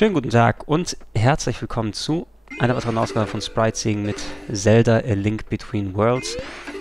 Schönen guten Tag und herzlich willkommen zu einer weiteren Ausgabe von Sprite Sing mit Zelda A Link Between Worlds.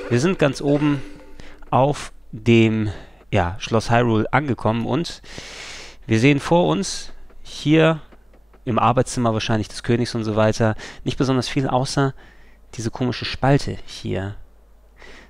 Wir sind ganz oben auf dem ja, Schloss Hyrule angekommen und wir sehen vor uns hier im Arbeitszimmer wahrscheinlich des Königs und so weiter nicht besonders viel außer diese komische Spalte hier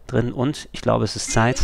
drin und ich glaube es ist Zeit,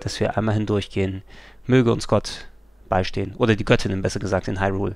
dass wir einmal hindurchgehen. Möge uns Gott beistehen. Oder die Göttinnen, besser gesagt, in Hyrule.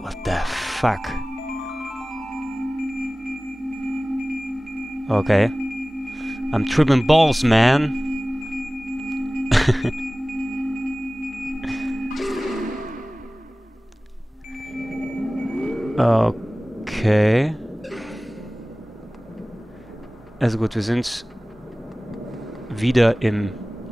What the fuck? Okay. I'm tripping balls, man. okay. Also gut, wir sind wieder im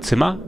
Zimmer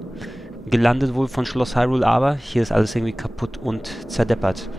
gelandet wohl von Schloss Hyrule, aber hier ist alles irgendwie kaputt und zerdeppert.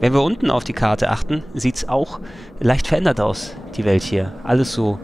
Wenn wir unten auf die Karte achten, sieht es auch leicht verändert aus, die Welt hier. Alles so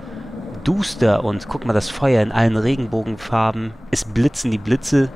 duster und guck mal, das Feuer in allen Regenbogenfarben. Es blitzen die Blitze.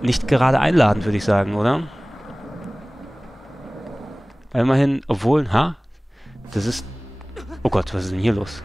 Nicht gerade einladend, würde ich sagen, oder? Immerhin, obwohl, ha? Das ist... Oh Gott, was ist denn hier los?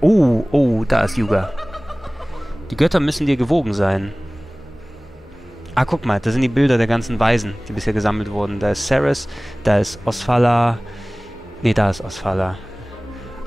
Oh, oh, da ist Yuga. Die Götter müssen dir gewogen sein. Ah, guck mal, das sind die Bilder der ganzen Weisen, die bisher gesammelt wurden. Da ist Ceres, da ist Osfala. Ne, da ist Osfala.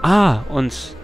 Ah, und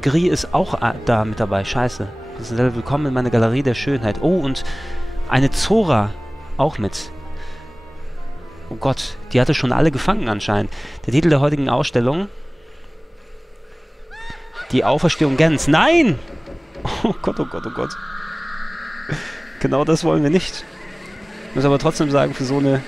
Gri ist auch ah, da mit dabei. Scheiße. Willkommen in meiner Galerie der Schönheit. Oh, und eine Zora auch mit. Oh Gott, die hatte schon alle gefangen anscheinend. Der Titel der heutigen Ausstellung die Auferstehung Gens. Nein! Oh Gott, oh Gott, oh Gott. Genau das wollen wir nicht. Ich muss aber trotzdem sagen, für so eine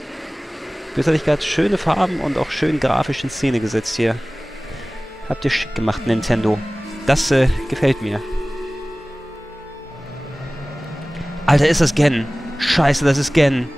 Bösartigkeit schöne Farben und auch schön grafisch in Szene gesetzt hier. Habt ihr schick gemacht, Nintendo. Das äh, gefällt mir. Alter, ist das Gen? Scheiße, das ist Gen.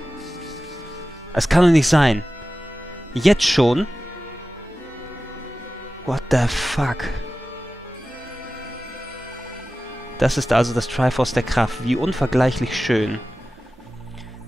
Das kann doch nicht sein. Jetzt schon? What the fuck? Das ist also das Triforce der Kraft. Wie unvergleichlich schön.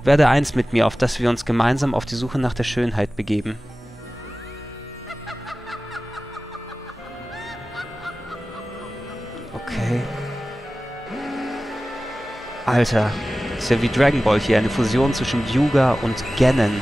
Werde eins mit mir, auf dass wir uns gemeinsam auf die Suche nach der Schönheit begeben. Okay. Alter. Ist ja wie Dragon Ball hier. Eine Fusion zwischen Yuga und Ganon.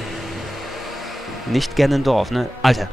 Nicht Ganondorf, ne? Alter.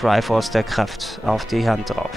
Triforce der Kraft auf die Hand drauf.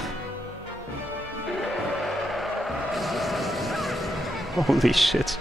Holy shit.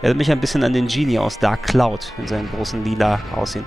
Erinnert mich ein bisschen an den Genie aus Dark Cloud in seinem großen lila Aussehen.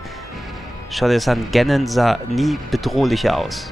Schau dir das an, Ganon sah nie bedrohlicher aus.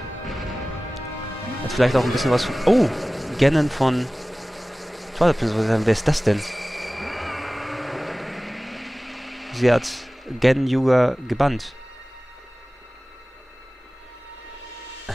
Hat vielleicht auch ein bisschen was von... Oh! Ganon von... Twilight Princess, wer ist das denn? Sie hat Ganon Yuga gebannt.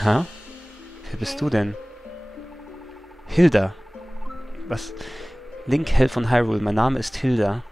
Aha. Wer bist du denn? Hilda. Was? Link, Hell von Hyrule. Mein Name ist Hilda.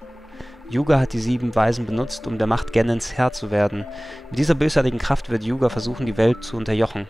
Yuga hat die sieben Weisen benutzt, um der Macht Ganons Herr zu werden. Mit dieser bösartigen Kraft wird Yuga versuchen, die Welt zu unterjochen.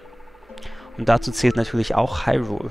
Und dazu zählt natürlich auch Hyrule.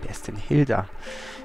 Wer ist denn Hilda?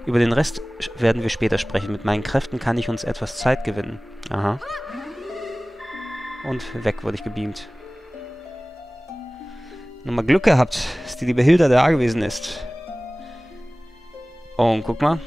Über den Rest werden wir später sprechen. Mit meinen Kräften kann ich uns etwas Zeit gewinnen. Aha. Und weg wurde ich gebeamt. Nochmal Glück gehabt, dass die liebe Hilda da gewesen ist. Oh, und guck mal.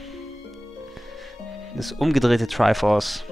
Das umgedrehte Triforce.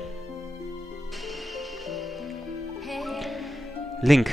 Link.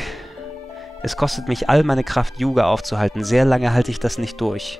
Es kostet mich all meine Kraft, Yuga aufzuhalten. Sehr lange halte ich das nicht durch.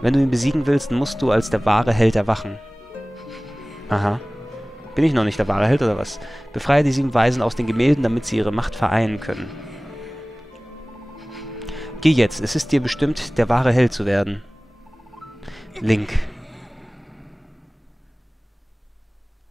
Wenn du ihn besiegen willst, musst du als der wahre Held erwachen. Aha. Bin ich noch nicht der wahre Held oder was? Befreie die sieben Weisen aus den Gemälden, damit sie ihre Macht vereinen können. Geh jetzt, es ist dir bestimmt, der wahre Held zu werden. Link.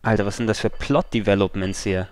Alter, was sind das für Plot-Developments hier?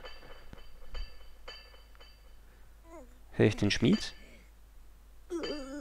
Hör ich den Schmied?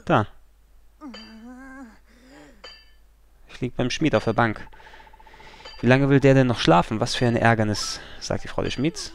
Da. Ich lieg beim Schmied auf der Bank. Wie lange will der denn noch schlafen? Was für ein Ärgernis, sagt die Frau des Schmieds.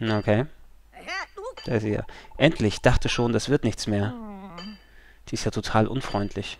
Okay. Da ist sie ja. Endlich, dachte schon, das wird nichts mehr. Die ist ja total unfreundlich.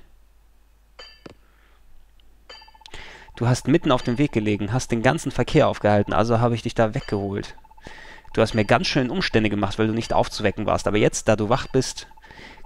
Du hast mitten auf dem Weg gelegen, hast den ganzen Verkehr aufgehalten, also habe ich dich da weggeholt. Du hast mir ganz schön Umstände gemacht, weil du nicht aufzuwecken warst, aber jetzt, da du wach bist,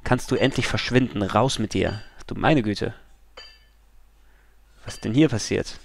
kannst du endlich verschwinden. Raus mit dir. Du meine Güte. Was ist denn hier passiert?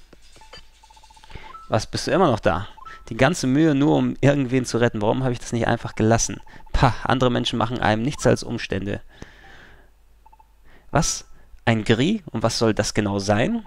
Was, bist du immer noch da? Die ganze Mühe nur, um irgendwen zu retten. Warum habe ich das nicht einfach gelassen? Pah, andere Menschen machen einem nichts als Umstände. Was? Ein Gris? Und was soll das genau sein?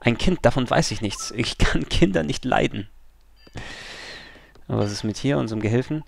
Ein Kind, davon weiß ich nichts. Ich kann Kinder nicht leiden. Aber was ist mit hier, unserem Gehilfen?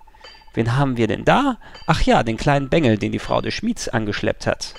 Wen haben wir denn da? Ach ja, den kleinen Bengel, den die Frau des Schmieds angeschleppt hat.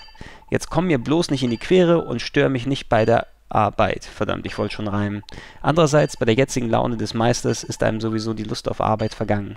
Jetzt komm mir bloß nicht in die Quere und stör mich nicht bei der Arbeit. Verdammt, ich wollte schon reimen. Andererseits, bei der jetzigen Laune des Meisters ist einem sowieso die Lust auf Arbeit vergangen.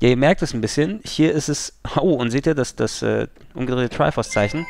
Ja, ihr merkt es ein bisschen. Hier ist es... Oh, und seht ihr das, das äh, umgedrehte Triforce-Zeichen?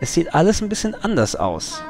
Es sieht alles ein bisschen anders aus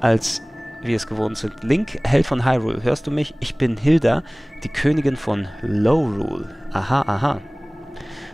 als wir es gewohnt sind. Link, Held von Hyrule, hörst du mich? Ich bin Hilda, die Königin von Lowrule. Aha, aha.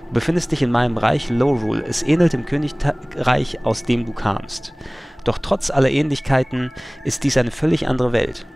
Du befindest dich in meinem Reich Lowrule. Es ähnelt dem Königreich, aus dem du kamst. Doch trotz aller Ähnlichkeiten ist dies eine völlig andere Welt.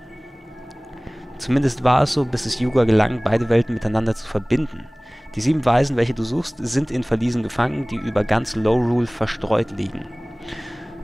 Zumindest war es so, bis es Yuga gelang, beide Welten miteinander zu verbinden. Die sieben Weisen, welche du suchst, sind in Verliesen gefangen, die über ganz Lowrule verstreut liegen.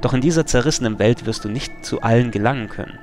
Doch in dieser zerrissenen Welt wirst du nicht zu allen gelangen können.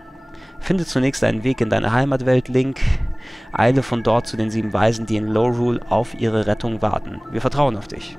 Finde zunächst einen Weg in deine Heimatwelt, Link. Eile von dort zu den sieben Weisen, die in Lowrule auf ihre Rettung warten. Wir vertrauen auf dich.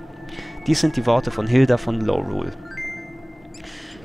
Dies sind die Worte von Hilda von Lowrule.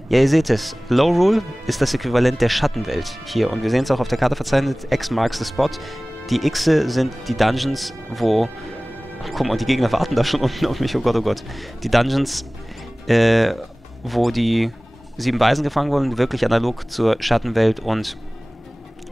Ja, ihr seht es. Lowrule ist das Äquivalent der Schattenwelt hier. Und wir sehen es auch auf der Karte verzeichnet. X marks the spot. Die Xe sind die Dungeons, wo... Guck mal, die Gegner warten da schon unten auf mich. Oh Gott, oh Gott. Die Dungeons, äh, wo die sieben Weisen gefangen wurden, wirklich analog zur Schattenwelt und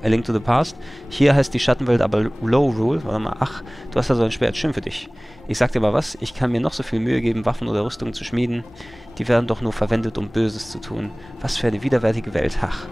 A Link to the Past. Hier heißt die Schattenwelt aber Low Rule. Warte mal, ach, du hast da so ein Schwert, schön für dich. Ich sag dir mal was, ich kann mir noch so viel Mühe geben, Waffen oder Rüstungen zu schmieden. Die werden doch nur verwendet, um Böses zu tun. Was für eine widerwärtige Welt, ach.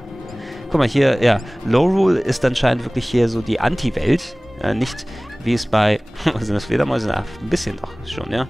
Guck mal, hier, ja, Low Rule ist anscheinend wirklich hier so die Anti-Welt. Äh, nicht wie es bei, sind das Fledermäuse? Na, ein bisschen doch schon, ja.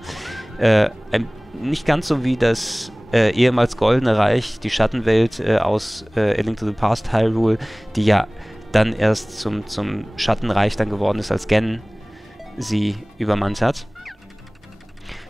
Äh, ein, nicht ganz so wie das äh, ehemals Goldene Reich, die Schattenwelt äh, aus äh, A Link to the Past Hyrule, die ja dann erst zum, zum Schattenreich dann geworden ist, als Gen sie übermannt hat.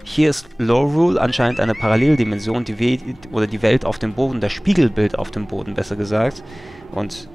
Hier ist Lorule anscheinend eine Paralleldimension, die We oder die Welt auf dem Boden, das Spiegelbild auf dem Boden, besser gesagt. Und,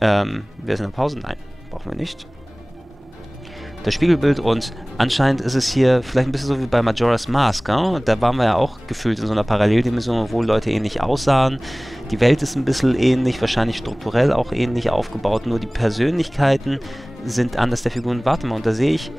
ähm, wir sind in der Pause? Nein, brauchen wir nicht das Spiegelbild und anscheinend ist es hier vielleicht ein bisschen so wie bei Majora's Mask. Ja? Da waren wir ja auch gefühlt in so einer Paralleldimension, obwohl Leute ähnlich aussahen. Die Welt ist ein bisschen ähnlich, wahrscheinlich strukturell auch ähnlich aufgebaut, nur die Persönlichkeiten sind anders der Figuren. Warte mal, und da sehe ich,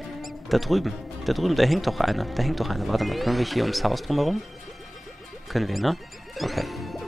da drüben, da drüben, da hängt doch einer, da hängt doch einer. Warte mal, können wir hier ums Haus drumherum? Können wir, ne? Okay.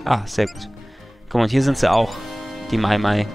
Ah, sehr gut. Guck mal, und hier sind sie auch, die Mai Mai.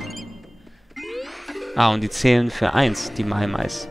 Ah, und die zählen für eins, die Mai Mais.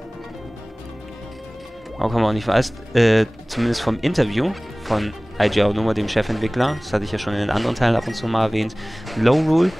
Auch kann man auch nicht weiß, äh, zumindest vom Interview von IGO Nummer, dem Chefentwickler, das hatte ich ja schon in den anderen Teilen ab und zu mal erwähnt, Low Rule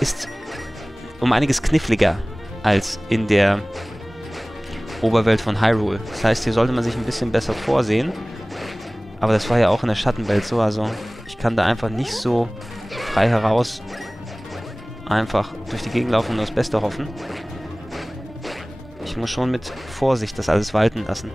ist um einiges kniffliger als in der Oberwelt von Hyrule. Das heißt, hier sollte man sich ein bisschen besser vorsehen. Aber das war ja auch in der Schattenwelt so, also ich kann da einfach nicht so frei heraus einfach durch die Gegend laufen und das Beste hoffen. Ich muss schon mit Vorsicht das alles walten lassen.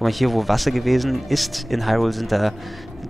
Guck mal, hier wo Wasser gewesen ist in Hyrule sind da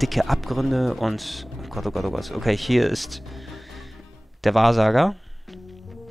dicke Abgründe und... Oh Gott, oh Gott, oh Gott. Okay, hier ist der Wahrsager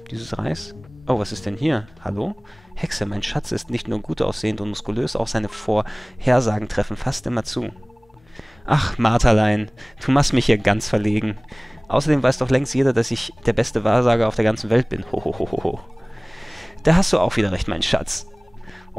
dieses Reis. Oh, was ist denn hier? Hallo? Hexe, mein Schatz ist nicht nur gut aussehend und muskulös, auch seine Vorhersagen treffen fast immer zu. Ach, Marterlein, du machst mich hier ganz verlegen. Außerdem weiß doch längst jeder, dass ich der beste Wahrsager auf der ganzen Welt bin. Hohohoho. Da hast du auch wieder recht, mein Schatz.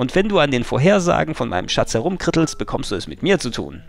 Und wenn du an den Vorhersagen von meinem Schatz herumkrittelst, bekommst du es mit mir zu tun.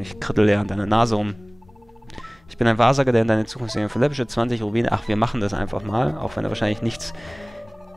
Ich krittel ja an deiner Nase um. Ich bin ein Wahrsager, der in deine Zukunft sehen. Für läppische 20 Rubine. Ach, wir machen das einfach mal. Auch wenn er wahrscheinlich nichts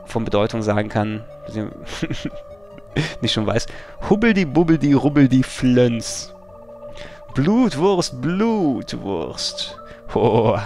von Bedeutung sagen kann. nicht schon weiß. Hubbeldi, bubbeldi, rubbeldi, flöns. Blutwurst, Blutwurst. Oh.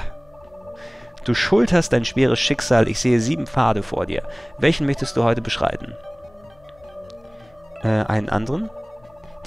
Du schulterst dein schweres Schicksal. Ich sehe sieben Pfade vor dir. Welchen möchtest du heute beschreiten? Äh, einen anderen?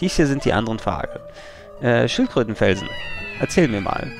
Dies hier sind die anderen Pfade. Äh, Schildkrötenfelsen. Erzähl mir mal.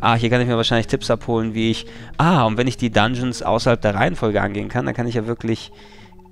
Ah, hier kann ich mir wahrscheinlich Tipps abholen, wie ich... Ah, und wenn ich die Dungeons außerhalb der Reihenfolge angehen kann, dann kann ich ja wirklich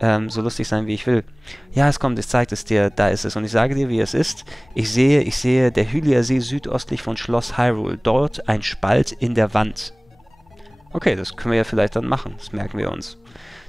ähm, so lustig sein, wie ich will. Ja, es kommt, es zeigt es dir, da ist es. Und ich sage dir, wie es ist. Ich sehe, ich sehe der Hylia-See südöstlich von Schloss Hyrule. Dort ein Spalt in der Wand. Okay, das können wir ja vielleicht dann machen. Das merken wir uns.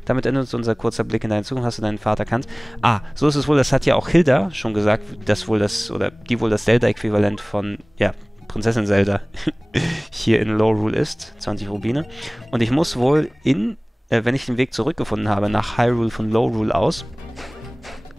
Damit endet unser kurzer Blick in deine Zukunft. Hast du deinen Vater erkannt? Ah, so ist es wohl. Das hat ja auch Hilda schon gesagt, dass wohl das, oder die wohl das Zelda-Äquivalent von, ja, Prinzessin Zelda hier in Lorule ist. 20 Rubine. Und ich muss wohl in äh, wenn ich den Weg zurückgefunden habe, nach Hyrule von Lowrule aus,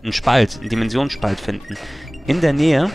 einen Spalt, einen Dimensionsspalt finden. In der Nähe...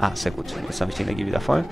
Ah, sehr gut. Jetzt habe ich die Energie wieder voll.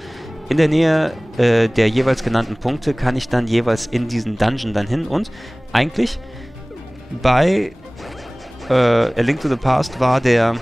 In der Nähe äh, der jeweils genannten Punkte kann ich dann jeweils in diesen Dungeon dann hin und eigentlich bei äh, A Link to the Past war der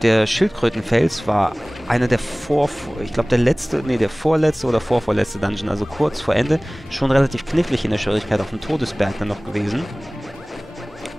der Schildkrötenfels war einer der vor, ich glaube der letzte, nee, der vorletzte oder vorvorletzte Dungeon, also kurz vor Ende, schon relativ knifflig in der Schwierigkeit auf dem Todesberg dann noch gewesen.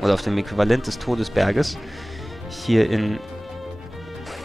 Oder auf dem Äquivalent des Todesberges. Hier in,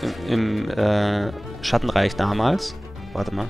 im, im äh, Schattenreich damals. Warte mal.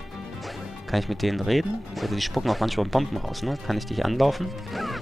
Kann ich mit denen reden? Oder die spucken auch manchmal Bomben raus, ne? Kann ich dich anlaufen?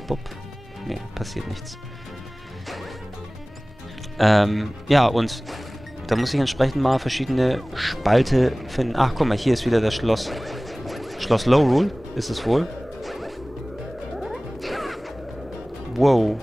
Bupp. Nee, passiert nichts. Ähm, ja, und da muss ich entsprechend mal verschiedene Spalte finden. Ach, guck mal, hier ist wieder das Schloss. Schloss Lowrule ist es wohl. Wow.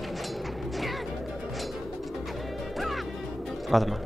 Warte mal.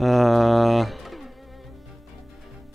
Äh,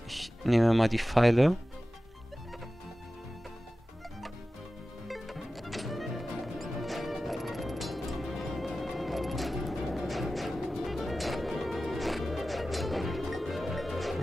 ich nehme mal die Pfeile.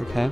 Okay.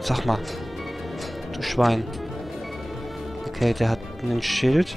Sag mal. Du Schwein. Okay, der hat einen Schild.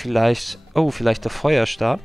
Vielleicht... Oh, vielleicht der Feuerstab.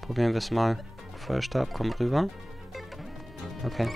Probieren wir es mal. Feuerstab, komm rüber. Okay.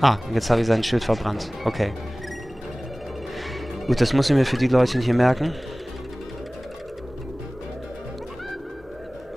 Ah, jetzt habe ich sein Schild verbrannt. Okay. Gut, das muss ich mir für die Leute hier merken.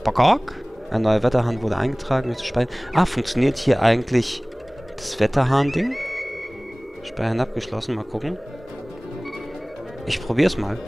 Bogog. Ein neuer Wetterhahn wurde eingetragen. Möchte speichern. Ah, funktioniert hier eigentlich das Wetterhahn-Ding? Speichern abgeschlossen. Mal gucken. Ich probier's mal.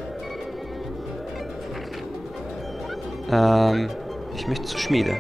Ähm, ich möchte zur Schmiede.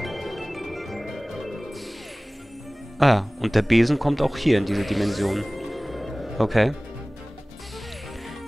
Ah und der Besen kommt auch hier in diese Dimension. Okay.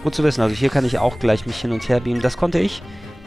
Gut zu wissen, also hier kann ich auch gleich mich hin und her beamen. Das konnte ich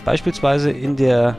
beispielsweise in der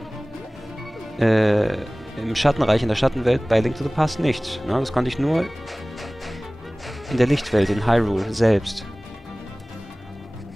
äh, im Schattenreich, in der Schattenwelt bei Link to the Past nicht. Ne? Das konnte ich nur in der Lichtwelt, in Hyrule selbst.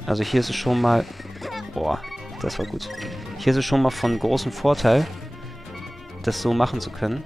Also hier ist es schon mal... Boah, das war gut. Hier ist es schon mal von großem Vorteil, das so machen zu können.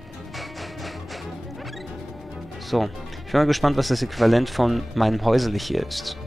So. Ich bin mal gespannt, was das Äquivalent von meinem Häusele hier ist.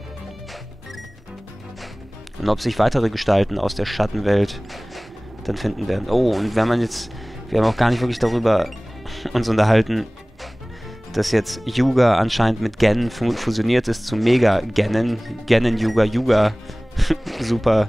Und ob sich weitere Gestalten aus der Schattenwelt dann finden werden. Oh, und wenn man jetzt... Wir haben auch gar nicht wirklich darüber uns unterhalten, dass jetzt Yuga anscheinend mit Gen fusioniert ist zu Mega Gennen. Gennen Yuga Yuga. Super.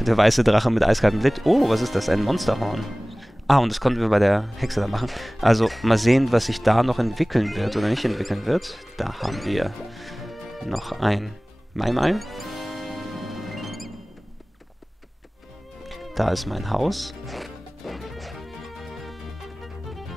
Der weiße Drache mit eiskaltem Blit. Oh, was ist das? Ein Monsterhorn. Ah, und das konnten wir bei der Hexe da machen. Also mal sehen, was sich da noch entwickeln wird oder nicht entwickeln wird. Da haben wir noch ein Maimai. Da ist mein Haus.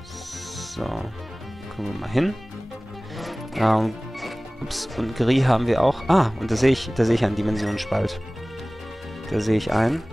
So. Gucken wir mal hin. Ähm, ups, und Gris haben wir auch. Ah, und da sehe ich, da sehe ich einen Dimensionsspalt. Da sehe ich einen.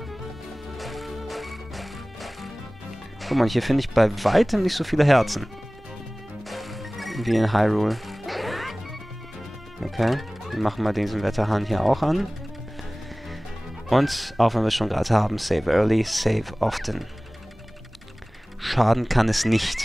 Guck mal, hier finde ich bei weitem nicht so viele Herzen. Wie in Hyrule. Okay, wir machen mal diesen Wetterhahn hier auch an. Und, auch wenn wir es schon gerade haben, save early, save often. Schaden kann es nicht.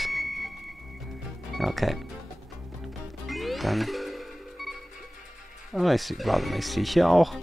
Okay. Dann... Sehe, warte mal, ich sehe hier auch.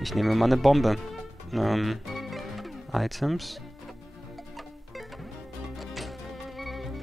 Ich nehme mal eine Bombe. Ähm, Items.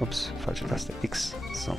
Ups, falsche Taste. X. So.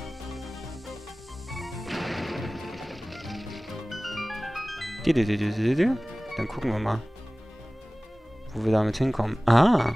Dann gucken wir mal, wo wir damit hinkommen. Ah,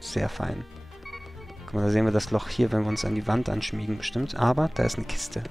sehr fein. Guck mal, da sehen wir das Loch hier, wenn wir uns an die Wand anschmiegen, bestimmt. Aber da ist eine Kiste.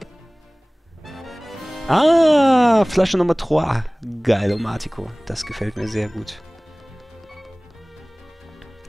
Ah, Flasche Nummer 3. Geil, Omatico. Das gefällt mir sehr gut.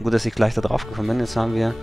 Gut, dass ich gleich da drauf gekommen bin. Jetzt haben wir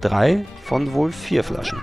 drei von wohl vier Flaschen.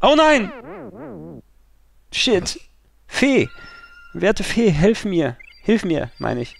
Oh nein! Shit! Fee! Werte Fee, helf mir! Hilf mir, meine ich.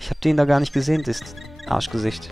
Ich habe den da gar nicht gesehen, das Arschgesicht.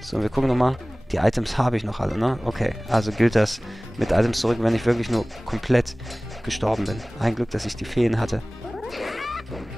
So, wir gucken nochmal. Die Items habe ich noch alle, ne? Okay, also gilt das mit Items zurück, wenn ich wirklich nur komplett gestorben bin. Ein Glück, dass ich die Feen hatte.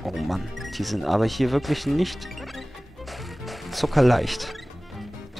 Oh Mann, die sind aber hier wirklich nicht zuckerleicht.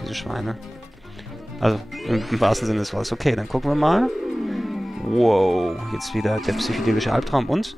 Diese Schweine. Also, im, im wahrsten Sinne des Wortes. Okay, dann gucken wir mal. Wow, jetzt wieder der psychedelische Albtraum und...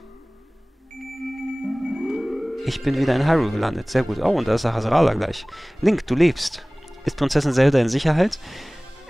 Ich bin wieder in Hyrule gelandet. Sehr gut. Oh, und da ist der Hasarala gleich. Link, du lebst. Ist Prinzessin Zelda in Sicherheit?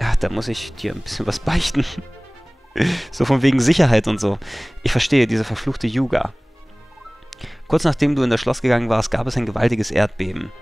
Ja, da muss ich dir ein bisschen was beichten. so von wegen Sicherheit und so. Ich verstehe, diese verfluchte Yuga. Kurz nachdem du in das Schloss gegangen warst, gab es ein gewaltiges Erdbeben.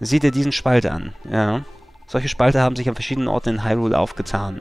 Sieh dir diesen Spalt an. Ja. Solche Spalte haben sich an verschiedenen Orten in Hyrule aufgetan.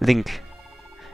Link.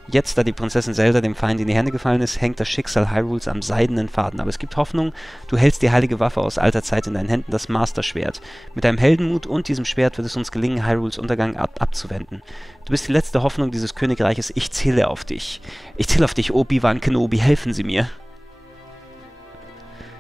Jetzt, da die Prinzessin Zelda dem Feind in die Hände gefallen ist, hängt das Schicksal Hyrules am seidenen Faden. Aber es gibt Hoffnung, du hältst die heilige Waffe aus alter Zeit in deinen Händen, das Master-Schwert. Mit deinem Heldenmut und diesem Schwert wird es uns gelingen, Hyrules Untergang ab abzuwenden. Du bist die letzte Hoffnung dieses Königreiches, ich zähle auf dich. Ich zähle auf dich, Obi-Wan Kenobi, helfen Sie mir.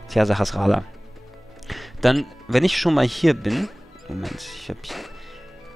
Tja, Sahasrala. Dann, wenn ich schon mal hier bin... Moment, ich hab...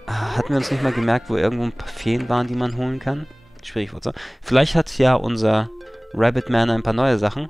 Ah, hatten wir uns nicht mal gemerkt, wo irgendwo ein paar Feen waren, die man holen kann? Schwierig. So. Vielleicht hat ja unser Rabbit Man ein paar neue Sachen.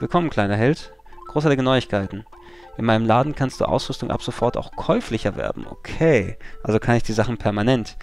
Willkommen, kleiner Held. Großartige Neuigkeiten. In meinem Laden kannst du Ausrüstung ab sofort auch käuflich erwerben. Okay. Also kann ich die Sachen permanent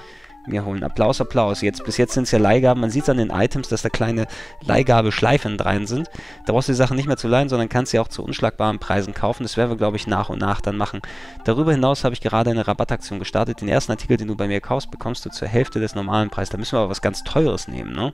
mir holen. Applaus, Applaus. Jetzt, bis jetzt sind es ja Leihgaben. Man sieht es an den Items, dass da kleine Leihgabeschleifen drin sind. Da brauchst du die Sachen nicht mehr zu leihen, sondern kannst sie auch zu unschlagbaren Preisen kaufen. Das werden wir, glaube ich, nach und nach dann machen. Darüber hinaus habe ich gerade eine Rabattaktion gestartet. Den ersten Artikel, den du bei mir kaufst, bekommst du zur Hälfte des normalen Preises. Da müssen wir aber was ganz Teures nehmen, ne?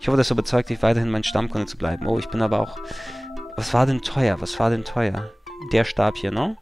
Ich hoffe, das überzeugt dich weiterhin, mein Stammkunde zu bleiben. Oh, ich bin aber auch... Was war denn teuer? Was war denn teuer? Der Stab hier, ne?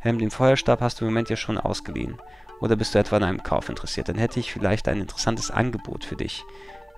Helm, den Feuerstab hast du im Moment ja schon ausgeliehen. Oder bist du etwa an einem Kauf interessiert? Dann hätte ich vielleicht ein interessantes Angebot für dich.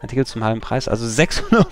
Artikel zum halben Preis, also 600...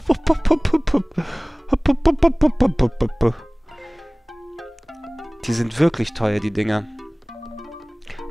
Die sind wirklich teuer, die Dinger.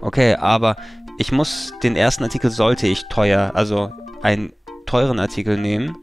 Okay, aber ich muss den ersten Artikel sollte ich teuer, also einen teuren Artikel nehmen,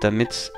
damit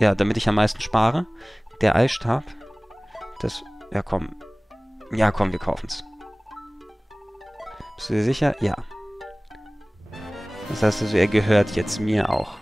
ja, damit ich am meisten spare. Der Eistab, das ja, komm. Ja, komm, wir kaufen's. Bist du dir sicher? Ja. Das heißt also, er gehört jetzt mir auch.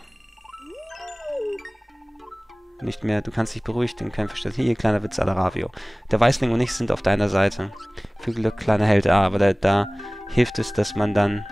Nicht mehr, du kannst dich beruhigen, kein Verständnis. Hier, kleiner Witz Alaravio. Der Weißling und ich sind auf deiner Seite. Viel Glück, kleiner Held. Ah, aber da, da hilft es, dass man dann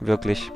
wirklich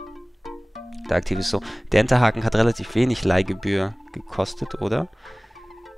da aktiv ist. So, der Enterhaken hat relativ wenig Leihgebühr gekostet, oder?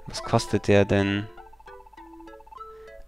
Was kostet der denn?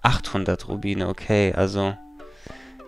800 Rubine, okay, also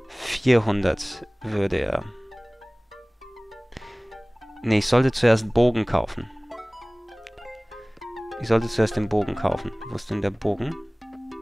400 würde er. Ne, ich sollte zuerst Bogen kaufen. Ich sollte zuerst den Bogen kaufen. Wo ist denn der Bogen?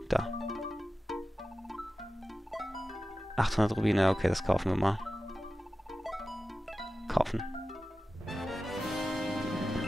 Da. 800 Rubine, okay, das kaufen wir mal. Kaufen.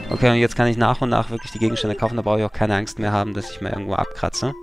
Okay, und jetzt kann ich nach und nach wirklich die Gegenstände kaufen. Da brauche ich auch keine Angst mehr haben, dass ich mir irgendwo abkratze.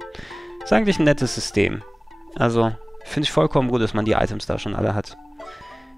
Ist eigentlich ein nettes System. Also, finde ich vollkommen gut, dass man die Items da schon alle hat.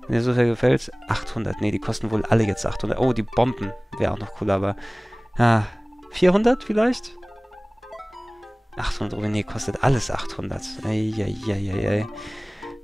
Wenn dir so sehr gefällt, 800. Ne, die kosten wohl alle jetzt 800. Oh, die Bomben wäre auch noch cool, aber... Ja, 400 vielleicht? 800 Euro, nee, kostet alles 800. Eieieiei.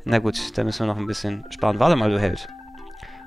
Na gut, da müssen wir noch ein bisschen sparen. Warte mal, du Held.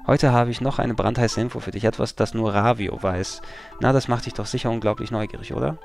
Heute habe ich noch eine brandheiße Info für dich. Etwas, das nur Ravio weiß. Na, das macht dich doch sicher unglaublich neugierig, oder?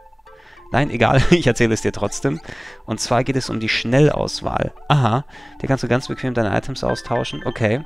Nein, egal, ich erzähle es dir trotzdem. Und zwar geht es um die Schnellauswahl. Aha, hier kannst du ganz bequem deine Items austauschen. Okay.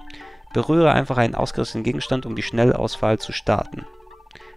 Berühre einfach einen ausgerüsteten Gegenstand, um die Schnellauswahl zu starten.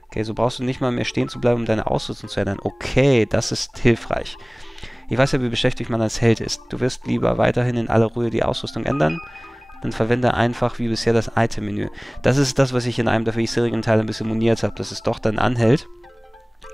Okay, so brauchst du nicht mal mehr stehen zu bleiben, um deine Ausrüstung zu ändern. Okay, das ist hilfreich. Ich weiß ja, wie beschäftigt man als Held ist. Du wirst lieber weiterhin in aller Ruhe die Ausrüstung ändern. Dann verwende einfach wie bisher das Item-Menü. Das ist das, was ich in einem der bisherigen Teile ein bisschen moniert habe, dass es doch dann anhält.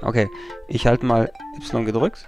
Okay, ich halte mal Y gedrückt.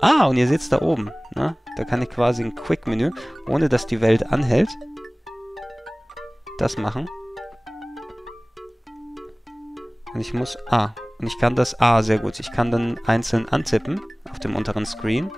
Ah, und ihr seht es da oben. Ne? Da kann ich quasi ein Quick-Menü, ohne dass die Welt anhält, das machen. Und ich muss... Ah, und ich kann das... Ah, sehr gut. Ich kann dann einzeln antippen auf dem unteren Screen,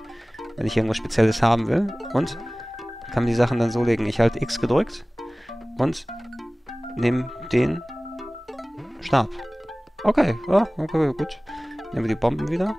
wenn ich irgendwas Spezielles haben will. Und kann die Sachen dann so legen. Ich halte X gedrückt und nehme den Stab. Okay, ja, okay, gut. Nehmen wir die Bomben wieder.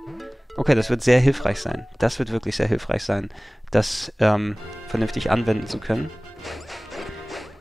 Okay, das wird sehr hilfreich sein. Das wird wirklich sehr hilfreich sein, das ähm, vernünftig anwenden zu können.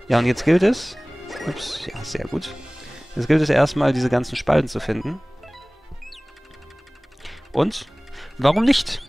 Ja, und jetzt gilt es... Ups, ja, sehr gut. Jetzt gilt es erstmal, diese ganzen Spalten zu finden. Und, warum nicht?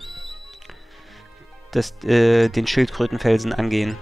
Das, äh, den Schildkrötenfelsen angehen.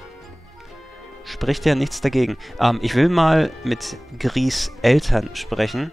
Spricht ja nichts dagegen. Ähm, ich will mal mit Gries Eltern sprechen.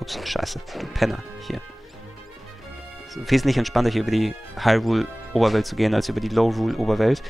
Ups, scheiße. Du Penner. Hier. Ist wesentlich entspannter, hier über die Hyrule-Oberwelt zu gehen, als über die Low-Rule-Oberwelt.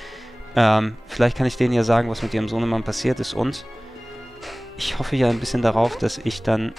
Ähm, vielleicht kann ich denen ja sagen, was mit ihrem Sohnemann passiert ist und ich hoffe ja ein bisschen darauf, dass ich dann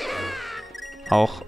auch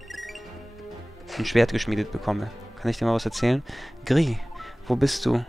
ein Schwert geschmiedet bekomme. Kann ich dir mal was erzählen? Gri, wo bist du?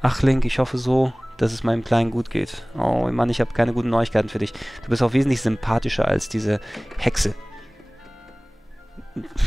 Ach, Link, ich hoffe so, dass es meinem Kleinen gut geht. Oh Mann, ich habe keine guten Neuigkeiten für dich. Du bist auch wesentlich sympathischer als diese Hexe,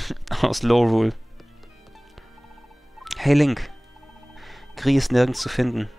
aus Low Rule. Hey Link. Kree ist nirgends zu finden.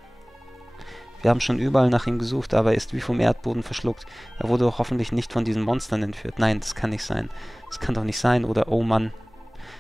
Wir haben schon überall nach ihm gesucht, aber er ist wie vom Erdboden verschluckt. Er wurde doch hoffentlich nicht von diesen Monstern entführt. Nein, das kann nicht sein. Das kann doch nicht sein, oder oh Mann.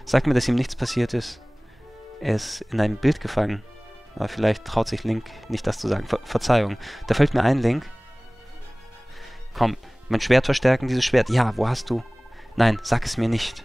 Sag mir, dass ihm nichts passiert ist. Er ist in einem Bild gefangen. Aber vielleicht traut sich Link nicht das zu sagen. Ver Verzeihung. Da fällt mir ein, Link. Komm, mein Schwert verstärken, dieses Schwert. Ja, wo hast du? Nein, sag es mir nicht.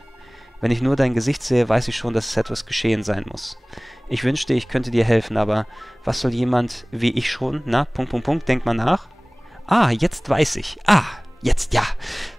Wenn ich nur dein Gesicht sehe, weiß ich schon, dass es etwas geschehen sein muss. Ich wünschte, ich könnte dir helfen, aber was soll jemand wie ich schon? Na, Punkt, Punkt, Punkt, denk mal nach. Ah, jetzt weiß ich. Ah, jetzt, ja.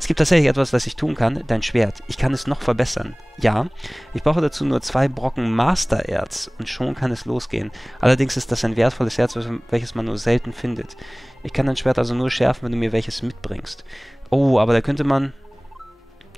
Es gibt tatsächlich etwas, was ich tun kann. Dein Schwert. Ich kann es noch verbessern. Ja, ich brauche dazu nur zwei Brocken Mastererz und schon kann es losgehen. Allerdings ist das ein wertvolles Erz, welches man nur selten findet. Ich kann dein Schwert also nur schärfen, wenn du mir welches mitbringst. Oh, aber da könnte man...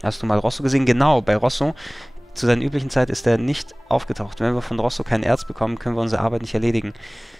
Hast du mal Rosso gesehen? Genau, bei Rosso. Zu seiner üblichen Zeit ist er nicht aufgetaucht. Wenn wir von Rosso kein Erz bekommen, können wir unsere Arbeit nicht erledigen.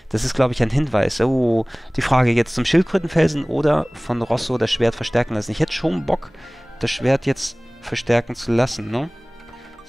Das ist, glaube ich, ein Hinweis. Oh, die Frage jetzt zum Schildkrötenfelsen oder von Rosso das Schwert verstärken lassen. Ich hätte schon Bock, das Schwert jetzt verstärken zu lassen, ne?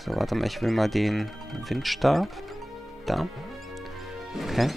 So, warte mal, ich will mal den Windstab. Da. Okay.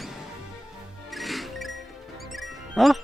Ah!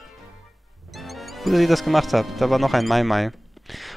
Gut, dass ich das gemacht habe. Da war noch ein Mai Mai.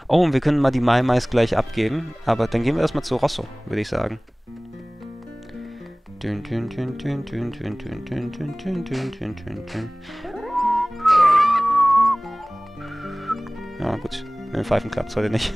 Oh, und wir können mal die Mai Mais gleich abgeben. Aber dann gehen wir erstmal zu Rosso, würde ich sagen. Ja, gut. Mit dem Pfeifen klappt es heute nicht.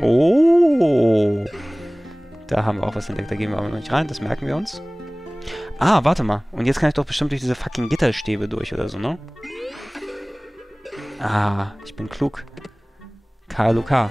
oh! Da haben wir auch was entdeckt. Da gehen wir aber noch nicht rein. Das merken wir uns. Ah, warte mal. Und jetzt kann ich doch bestimmt durch diese fucking Gitterstäbe durch oder so, ne? Ah, ich bin klug. KLUK.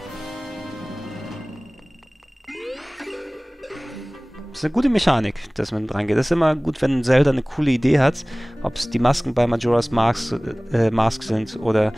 Das ist eine gute Mechanik, dass man dran geht. Das ist immer gut, wenn Zelda eine coole Idee hat, ob es die Masken bei Majora's Mask, äh, Mask sind oder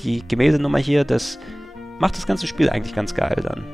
die Gemäldenummer hier, das macht das ganze Spiel eigentlich ganz geil dann.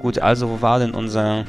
Gut, also wo war denn unser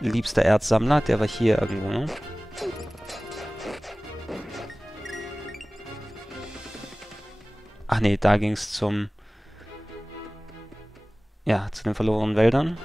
liebster Erzsammler, der war hier irgendwo, ne? Ach nee, da ging es zum... Ja, zu den verlorenen Wäldern.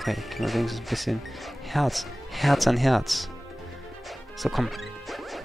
Okay, können wir wenigstens ein bisschen Herz, Herz an Herz. So, komm.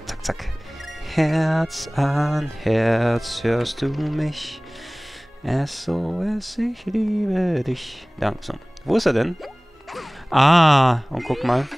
Zack, zack. Herz an Herz hörst du mich. SOS, ich liebe dich. Ja, so. Wo ist er denn? Ah, und guck mal.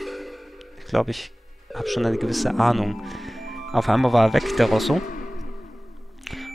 Ich glaube, ich habe schon eine gewisse Ahnung. Auf einmal war er weg, der Rosso.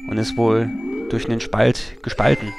Und ist wohl durch einen Spalt gespalten.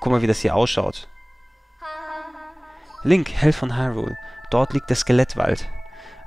Guck mal, wie das hier ausschaut. Link, Held von Hyrule. Dort liegt der Skelettwald.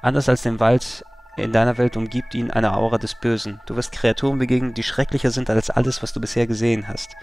Anders als den Wald in deiner Welt umgibt ihn eine Aura des Bösen. Du wirst Kreaturen begegnen, die schrecklicher sind als alles, was du bisher gesehen hast.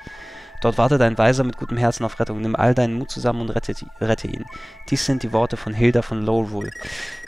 Dort wartet ein Weiser mit gutem Herzen auf Rettung. Nimm all deinen Mut zusammen und rette, rette ihn. Dies sind die Worte von Hilda von Lowrule.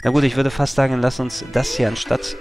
Na gut, ich würde fast sagen, lass uns das hier anstatt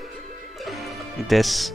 des...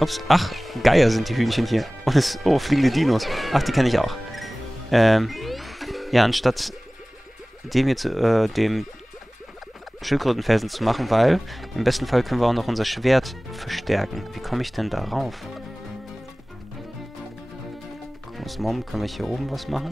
Ups, ach, Geier sind die Hühnchen hier. Und es... Oh, fliegende Dinos. Ach, die kenne ich auch. Ähm... Ja, anstatt dem hier zu, äh, dem Schildkrötenfelsen zu machen, weil im besten Fall können wir auch noch unser Schwert verstärken. Wie komme ich denn da Groß Mom, können wir hier oben was machen?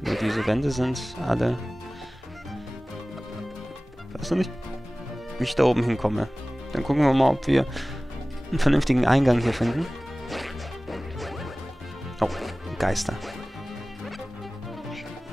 Nur diese Wände sind alle... Ich weiß noch nicht, wie ich da oben hinkomme. Dann gucken wir mal, ob wir einen vernünftigen Eingang hier finden. Oh, Geister.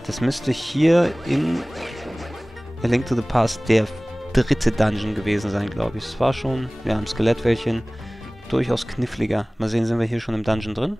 Das müsste hier in A Link to the Past der dritte Dungeon gewesen sein, glaube ich. Es war schon, ja, im Skelettwäldchen durchaus kniffliger. Mal sehen, sind wir hier schon im Dungeon drin?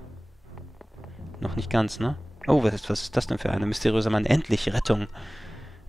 Noch nicht ganz, ne? Oh, was ist, was ist das denn für eine mysteriöse Mann? Endlich, Rettung.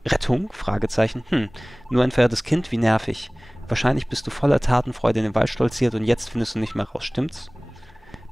Rettung? Fragezeichen. Hm, nur ein verirrtes Kind, wie nervig. Wahrscheinlich bist du voller Tatenfreude in den Wald stolziert und jetzt findest du nicht mehr raus, stimmt's?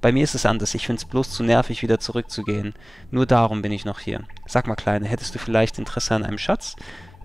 Bei mir ist es anders. Ich find's bloß zu nervig, wieder zurückzugehen. Nur darum bin ich noch hier. Sag mal, Kleine, hättest du vielleicht Interesse an einem Schatz?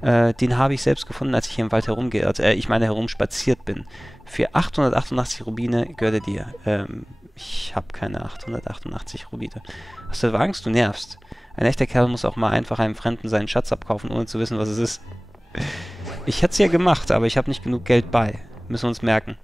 Äh, den habe ich selbst gefunden, als ich hier im Wald herumgeirrt, äh, ich meine herumspaziert bin. Für 888 Rubine gehört er dir. Ähm, ich habe keine 888 Rubine. Hast du Angst? Du nervst. Ein echter Kerl muss auch mal einfach einem Fremden seinen Schatz abkaufen, ohne zu wissen, was es ist. Ich hätte es ja gemacht, aber ich habe nicht genug Geld bei. Müssen wir uns merken.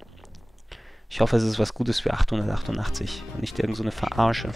Ich hoffe, es ist was Gutes für 888 und nicht irgend so eine Verarsche.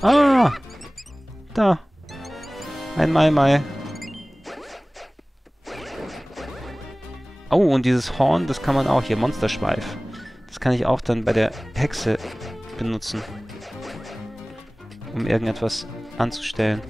Ah! Da. Ein Mai Mai. Oh, und dieses Horn, das kann man auch hier, Monsterschweif. Das kann ich auch dann bei der Hexe benutzen. Um irgendetwas anzustellen.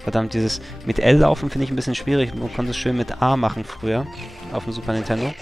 Verdammt, dieses mit L laufen finde ich ein bisschen schwierig. Man konnte es schön mit A machen früher. Auf dem Super Nintendo.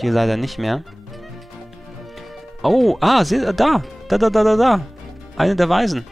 Hier leider nicht mehr. Oh, ah, seht, da. Da, da, da, da, da. Eine der Weisen.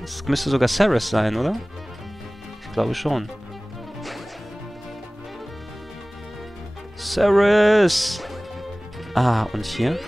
Das müsste sogar Ceres sein, oder? Ich glaube schon. Ceres! Ah, und hier?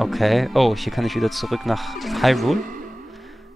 Okay. Oh, hier kann ich wieder zurück nach Hyrule.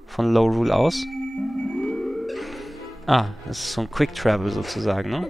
Von Low Rule aus. Ah, das ist so ein Quick Travel sozusagen, ne?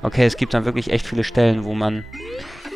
Okay, es gibt dann wirklich echt viele Stellen, wo man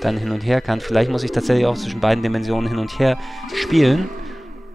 dann hin und her kann. Vielleicht muss ich tatsächlich auch zwischen beiden Dimensionen hin und her spielen,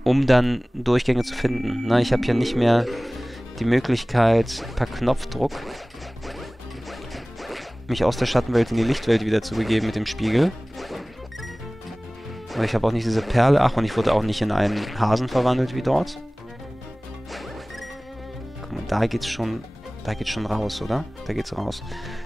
um dann Durchgänge zu finden. Na, ich habe ja nicht mehr die Möglichkeit, per Knopfdruck mich aus der Schattenwelt in die Lichtwelt wieder zu begeben mit dem Spiegel. Aber ich habe auch nicht diese Perle. Ach, und ich wurde auch nicht in einen Hasen verwandelt wie dort. Guck mal, da geht's schon da geht's schon raus, oder? Da geht's raus.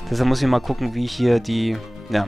Deshalb muss ich mal gucken, wie hier die, ja,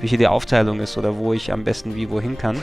wie hier die Aufteilung ist oder wo ich am besten wie wohin kann.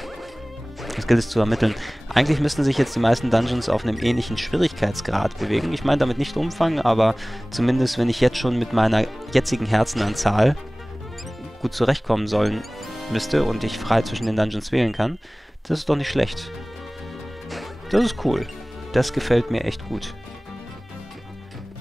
Das gilt es zu ermitteln. Eigentlich müssten sich jetzt die meisten Dungeons auf einem ähnlichen Schwierigkeitsgrad bewegen. Ich meine damit nicht Umfang, aber zumindest wenn ich jetzt schon mit meiner jetzigen Herzenanzahl gut zurechtkommen sollen müsste und ich frei zwischen den Dungeons wählen kann, das ist doch nicht schlecht. Das ist cool. Das gefällt mir echt gut.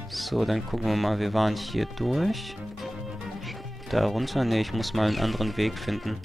So, dann gucken wir mal. Wir waren hier durch. Da runter? Ne, ich muss mal einen anderen Weg finden.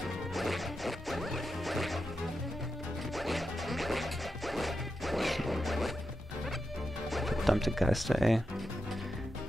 Verdammte Geister, ey.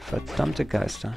Verdammte Geister.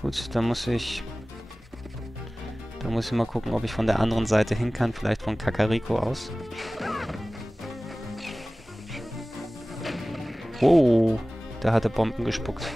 Gut, dann muss ich... Da muss ich mal gucken, ob ich von der anderen Seite hin kann. Vielleicht von Kakariko aus. Wow. Da hat er Bomben gespuckt.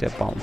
Der Baum.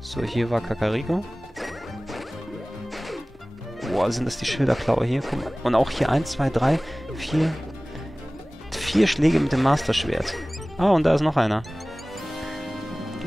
So, hier war Kakariko. Boah, sind das die Schilderklaue hier? Guck mal. Und auch hier 1, 2, 3, 4. Vier Schläge mit dem Master-Schwert. Ah, und da ist noch einer.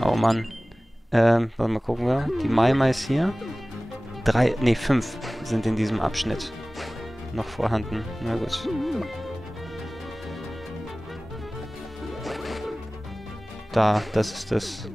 Oh Mann. Ähm, warte mal, gucken wir. Die Maimais hier. Drei, nee, fünf sind in diesem Abschnitt noch vorhanden. Na gut. Da, das ist das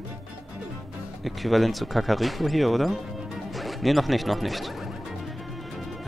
Äquivalent zu Kakariko hier, oder? Ne, noch nicht, noch nicht.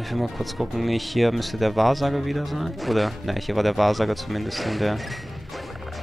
Ich will mal kurz gucken. Hier müsste der Wahrsager wieder sein. Oder, ne, hier war der Wahrsager zumindest in der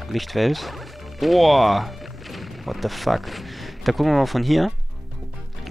Lichtwelt. Oh! What the fuck? Da gucken wir mal von hier,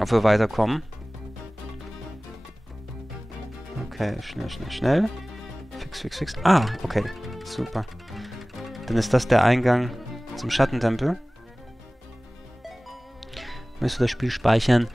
ob wir weiterkommen. Okay, schnell, schnell, schnell. Fix, fix, fix. Ah, okay. Super. Dann ist das der Eingang zum Schattentempel. Müsste das Spiel speichern.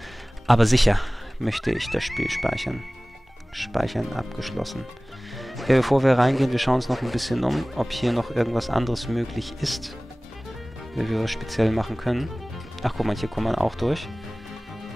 Aber sicher möchte ich das Spiel speichern. Speichern abgeschlossen. Okay, bevor wir reingehen, wir schauen uns noch ein bisschen um, ob hier noch irgendwas anderes möglich ist. Wie wir was speziell machen können. Ach, guck mal, hier kommt man auch durch.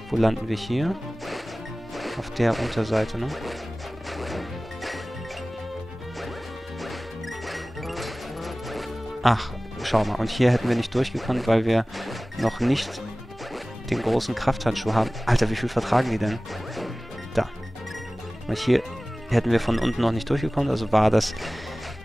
Wo landen wir hier? Auf der Unterseite, ne? Ach, schau mal. Und hier hätten wir nicht durchgekommen, weil wir noch nicht den großen Krafthandschuh haben. Alter, wie viel vertragen die denn? Und hier hätten wir von unten noch nicht durchgekommen, also war das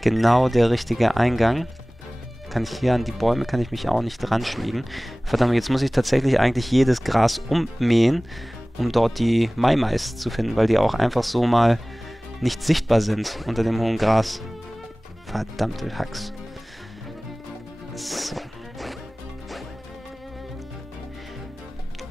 genau der richtige Eingang. Kann ich hier an die Bäume, kann ich mich auch nicht dran schmiegen. Verdammt, jetzt muss ich tatsächlich eigentlich jedes Gras ummähen, um dort die Maimais zu finden, weil die auch einfach so mal nicht sichtbar sind unter dem hohen Gras. Verdammte Hacks. So.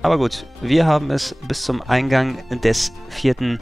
Aber gut, wir haben es bis zum Eingang des vierten,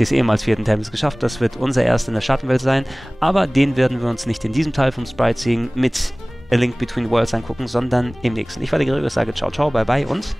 des ehemals vierten Tempels geschafft. Das wird unser erster in der Schattenwelt sein. Aber den werden wir uns nicht in diesem Teil von Sprite Seeing mit A Link Between Worlds angucken, sondern im nächsten. Ich war der Gregor, sage ciao, ciao, bye, bye und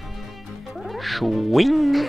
schwing.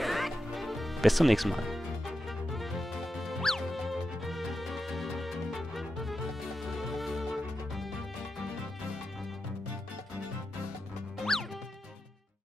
Bis zum nächsten Mal.